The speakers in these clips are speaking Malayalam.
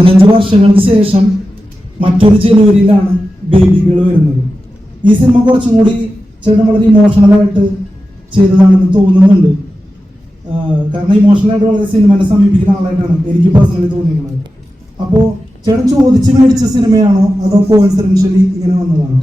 പതിനഞ്ച് വർഷങ്ങൾക്ക് ശേഷം മറ്റൊരു ജനുവരിയിലാണ് ബേബികൾ വരുന്നത്. ഈ സിനിമ കുറച്ചും കൂടി ചേട്ടൻ വളരെ ഇമോഷണൽ ആയിട്ട് ചെയ്തതാണെന്ന് തോന്നുന്നുണ്ട്. കാരണം ഇമോഷണൽ ആയിട്ട് വളരെ സിനിമനെ സമീപിക്കുന്ന ആളായിട്ടാണ് എനിക്ക് പേഴ്സണലി തോന്നിയിട്ടുള്ളത്. അപ്പോൾ ചേട്ടൻ ചോദിച്ച് മേടിച്ച സിനിമയാണോ അതോ കോൺസിഡൻഷ്യലി ഇങ്ങനെ വന്നതാണോ?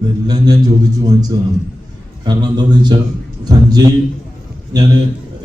ഇതെല്ലാം ഞാൻ ചോദിച്ചു വാങ്ങിച്ചതാണ്. കാരണം എന്താണെന്ന് വെച്ചാൽ സഞ്ജയ് ഞാൻ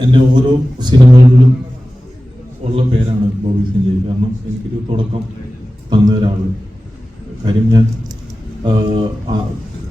എന്റെ ഓരോ സിനിമകളിലും ഉള്ള പേരാണ് ബോബി സഞ്ജയ് കാരണം എനിക്കൊരു തുടക്കം തന്ന ഒരാൾ കാര്യം ഞാൻ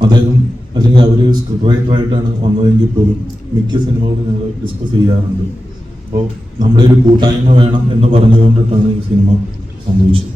അദ്ദേഹം അല്ലെങ്കിൽ അവർ സ്ക്രിപ്റ്റ് റൈറ്ററായിട്ടാണ് വന്നതെങ്കിൽ പോലും മിക്ക സിനിമകളും ഞങ്ങൾ ഡിസ്കസ് ചെയ്യാറുണ്ട്. അപ്പോൾ നമ്മുടെ ഒരു കൂട്ടായ്മ വേണം എന്ന് പറഞ്ഞുകൊണ്ടിട്ടാണ് ഈ സിനിമ സംഭവിച്ചത്.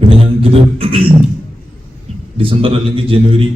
പിന്നെ ഞങ്ങൾക്കിത് ഡിസംബർ അല്ലെങ്കിൽ ജനുവരി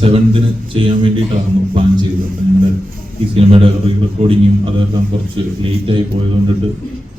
സെവൻത്തിന് ചെയ്യാൻ വേണ്ടിയിട്ടായിരുന്നു പ്ലാൻ ചെയ്തത്. അപ്പം ഞങ്ങളുടെ ഈ സിനിമയുടെ റീ റെക്കോർഡിങ്ങും അതെല്ലാം കുറച്ച് ലേറ്റായി ആയി പോയത് കൊണ്ടിട്ട് ആ,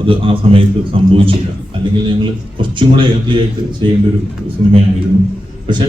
അത് ആ സമയത്ത് സംഭവിച്ചില്ല. അല്ലെങ്കിൽ ഞങ്ങൾ കുറച്ചും കൂടെ ഏർലി ആയിട്ട് ചെയ്യേണ്ട ഒരു സിനിമയായിരുന്നു. പക്ഷെ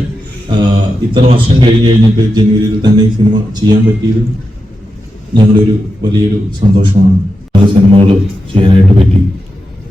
ഇത്ര വർഷം കഴിഞ്ഞ് കഴിഞ്ഞിട്ട് ജനുവരിയിൽ തന്നെ ഈ സിനിമ ചെയ്യാൻ പറ്റിയത് ഞങ്ങളുടെ ഒരു വലിയൊരു സന്തോഷമാണ്. പല സിനിമകൾ ചെയ്യാനായിട്ട് പറ്റി.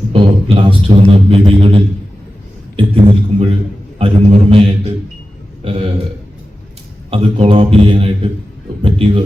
ഇപ്പോൾ ലാസ്റ്റ് വന്ന ബേബികളിൽ എത്തി നിൽക്കുമ്പോൾ അരുൺ വർമ്മയായിട്ട് അത് കൊളാബ് ചെയ്യാനായിട്ട് പറ്റിയത്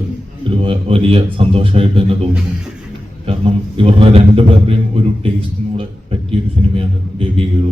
ഒരു വലിയ സന്തോഷമായിട്ട് തന്നെ തോന്നുന്നു. കാരണം ഇവരുടെ രണ്ടുപേരുടെയും ഒരു ടേസ്റ്റിനൂടെ പറ്റിയൊരു സിനിമയാണ് ബേബി ഗേൾ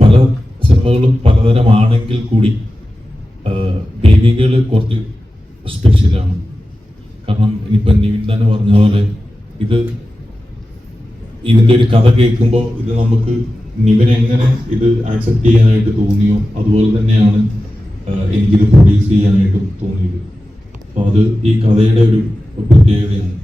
പല സിനിമകളും പലതരമാണെങ്കിൽ കൂടി ബേബി ഗേൾ കുറച്ച് സ്പെഷ്യലാണ് കാരണം ഇനിയിപ്പം നിവിൻ തന്നെ പറഞ്ഞ പോലെ ഇത് ഇതിന്റെ ഒരു കഥ കേൾക്കുമ്പോൾ ഇത് നമുക്ക് നിവിൻ എങ്ങനെ ഇത് ആക്സെപ്റ്റ് ചെയ്യാനായിട്ട് തോന്നിയോ അതുപോലെ തന്നെയാണ് എനിക്കിത് പ്രൊഡ്യൂസ് ചെയ്യാനായിട്ടും തോന്നിയത്. അപ്പോൾ അത് ഈ കഥയുടെ ഒരു പ്രത്യേകതയാണ്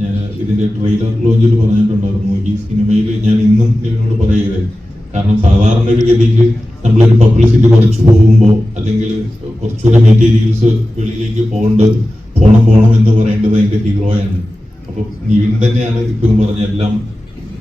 ഞാൻ ഇതിന്റെ ട്രെയിലർ ലോഞ്ചിൽ പറഞ്ഞിട്ടുണ്ടായിരുന്നു. ഈ സിനിമയിൽ ഞാൻ ഇന്നും നിന്നോട് പറയുകയത് കാരണം സാധാരണ ഒരു ഗതിയിൽ നമ്മളൊരു പബ്ലിസിറ്റി കുറച്ച് പോകുമ്പോൾ അല്ലെങ്കിൽ കുറച്ചുകൂടെ മെറ്റീരിയൽസ് വെളിയിലേക്ക് പോകേണ്ടത് പോണം പോണം എന്ന് പറയേണ്ടത് അതിന്റെ ഹീറോയാണ് അപ്പോൾ നിവിൻ തന്നെയാണ് ഇപ്പം പറഞ്ഞ എല്ലാം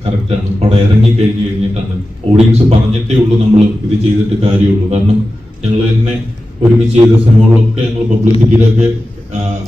കറക്റ്റാണ് പടം ഇറങ്ങി കഴിഞ്ഞു കഴിഞ്ഞിട്ടാണ്. ഓഡിയൻസ് പറഞ്ഞിട്ടേ ഉള്ളൂ നമ്മൾ ഇത് ചെയ്തിട്ട് കാര്യമുള്ളൂ. കാരണം ഞങ്ങൾ തന്നെ ഒരുമിച്ച് ചെയ്ത സിനിമകളൊക്കെ ഞങ്ങൾ പബ്ലിസിറ്റിയിലൊക്കെ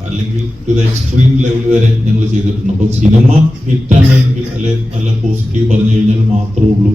അല്ലെങ്കിൽ ടു ദ എക്സ്ട്രീം ലെവൽ വരെ ഞങ്ങൾ ചെയ്തിട്ടുണ്ട്. അപ്പോൾ സിനിമ ഹിറ്റാണെങ്കിൽ അല്ലെ നല്ല പോസിറ്റീവ് പറഞ്ഞു കഴിഞ്ഞാൽ മാത്രമേ ഉള്ളൂ.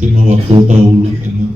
സിനിമ വർക്കൗട്ട് ആവുള്ളൂ എന്ന്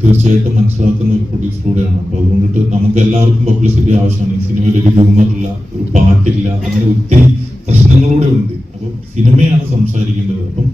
തീർച്ചയായിട്ടും മനസ്സിലാക്കുന്ന ഒരു പ്രൊഡ്യൂസറൂടെയാണ് അപ്പൊ അതുകൊണ്ടിട്ട് നമുക്ക് എല്ലാവർക്കും പബ്ലിസിറ്റി ആവശ്യമാണ്. ഈ സിനിമയിൽ ഒരു ഹ്യൂമർ ഇല്ല ഒരു പാട്ടില്ല അങ്ങനെ ഒത്തിരി പ്രശ്നങ്ങളൂടെ ഉണ്ട്. അപ്പം സിനിമയാണ് സംസാരിക്കേണ്ടത്. അപ്പം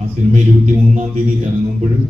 ആ സിനിമ ഇരുപത്തി മൂന്നാം തീയതി ഇറങ്ങുമ്പോഴും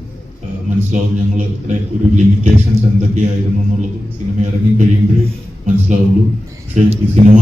മനസ്സിലാവും ഞങ്ങൾ ഇവിടെ ഒരു ലിമിറ്റേഷൻസ് എന്തൊക്കെയായിരുന്നു എന്നുള്ളത്. സിനിമ ഇറങ്ങി കഴിയുമ്പോഴേ മനസ്സിലാവുള്ളൂ. പക്ഷേ ഈ സിനിമ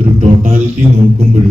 ഒരു ടോട്ടാലിറ്റി നോക്കുമ്പോൾ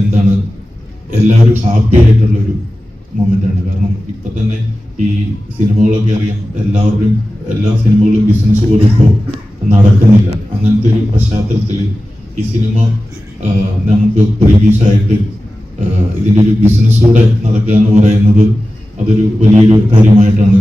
എന്താണ് എല്ലാവരും ഹാപ്പി ആയിട്ടുള്ള ഒരു മൊമെന്റ് ആണ്. കാരണം ഇപ്പൊ തന്നെ ഈ സിനിമകളൊക്കെ അറിയാം എല്ലാവരുടെയും എല്ലാ സിനിമകളും ബിസിനസ് പോലും ഇപ്പോൾ നടക്കുന്നില്ല. അങ്ങനത്തെ ഒരു പശ്ചാത്തലത്തിൽ ഈ സിനിമ നമുക്ക് പ്രീവിയസ് ആയിട്ട് ഇതിന്റെ ഒരു ബിസിനസ് കൂടെ നടക്കുക എന്ന് പറയുന്നത് അതൊരു വലിയൊരു കാര്യമായിട്ടാണ്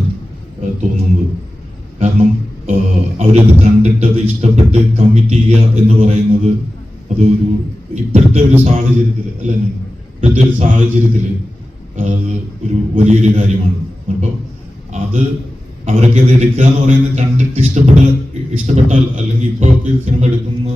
തോന്നുന്നത്. കാരണം അവരത് കണ്ടിട്ട് അത് ഇഷ്ടപ്പെട്ട് കമ്മിറ്റ് ചെയ്യുക എന്ന് പറയുന്നത് അതൊരു ഇപ്പോഴത്തെ ഒരു സാഹചര്യത്തിൽ അല്ല ഇപ്പോഴത്തെ ഒരു സാഹചര്യത്തിൽ അത് ഒരു വലിയൊരു കാര്യമാണ്. അപ്പൊ അത് അവരൊക്കെ ഇത് എടുക്കുക എന്ന് പറയുന്നത് കണ്ടിട്ട് ഇഷ്ടപ്പെട്ട ഇഷ്ടപ്പെട്ടാൽ അല്ലെങ്കിൽ ഇപ്പൊ ഒക്കെ സിനിമ എടുക്കുന്ന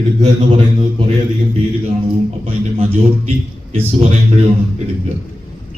എടുക്കുക എന്ന് പറയുന്നത് കുറെ അധികം പേര് കാണുകയും അപ്പൊ അതിന്റെ മജോറിറ്റി എസ് പറയുമ്പോഴാണ് എടുക്കുക.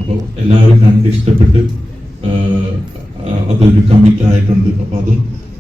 അപ്പോൾ എല്ലാവരും കണ്ട് ഇഷ്ടപ്പെട്ട് അതൊരു കമ്മിറ്റ് ആയിട്ടുണ്ട്. അപ്പൊ അതും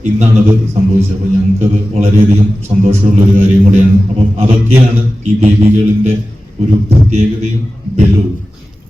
ഇന്നാണത് സംഭവിച്ചത്. അപ്പൊ ഞങ്ങൾക്കത് വളരെയധികം സന്തോഷമുള്ള ഒരു കാര്യം കൂടെയാണ്. അപ്പം അതൊക്കെയാണ് ഈ ബേബികളിന്റെ ഒരു പ്രത്യേകതയും ബലവും.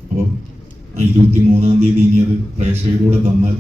അപ്പം ഇരുപത്തി മൂന്നാം തീയതി ഇനി അത് പ്രേക്ഷകരൂടെ തന്നാൽ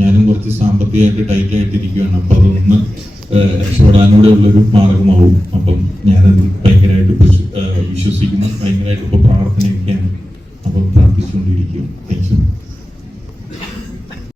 ഞാനും കുറച്ച് സാമ്പത്തികമായിട്ട് ടൈറ്റ് ആയിട്ടിരിക്കുകയാണ് അപ്പൊ അതൊന്ന് രക്ഷപ്പെടാനൂടെ ഉള്ളൊരു മാർഗമാവും. അപ്പം ഞാനത്